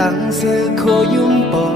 ตั้งซื้อโคยุ่มปอ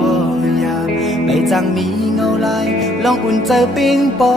ยาไปจังมีเงาลาย ลองอุ่นใจอปิงปอ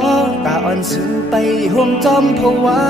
ตาอ่อนสู้ไปห่วงจอมภาวะ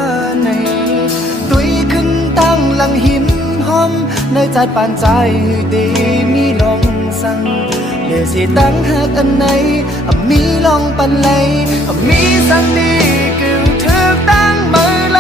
ใน ตุยขึ้นตั้งหลังหิมหอมในใจปานใจดีมีลองสั่งเดี๋ยวสิตั้งหักอันไหนอมีลองปันไหลอมีสั่งดีกึ่งถึกตั้งเมื่อไร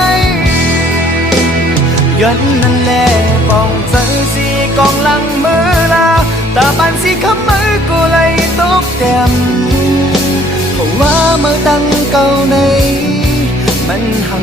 ย้อนนั่นแหละ ปองใจสีกองหลังมือลาตาปานสีขมือกูเลยตกเต็มเพราะว่าเมื่อตั้งเก่าในมันห่า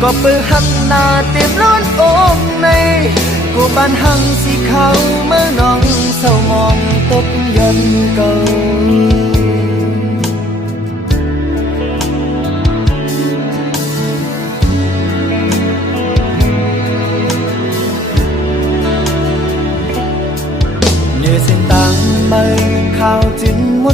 งไกลกันเหมือนฟ้าตั้งดินอย่าไปเคยสืบไปห่มตั้งใ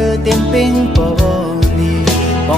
จกูมื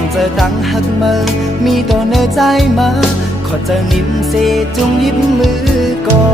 องเจอตังหักมือมีตัวเนื้อใจมาขอเจอนิ่มเสีจุงยิ้มมือก่อ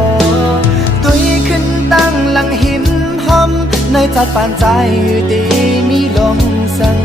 ตุยขึ้นตั้งหลังหิมหอมในจัดปานใจอยู่ดีมีลมสั่ง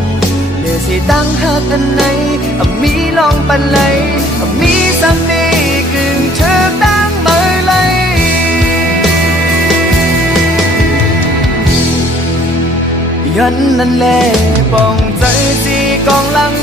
เลือสีตั้งหักอันไหนอมีลองปันไหอมีซ้ำ ยันนั่นแหละปองใจสีกองหลัง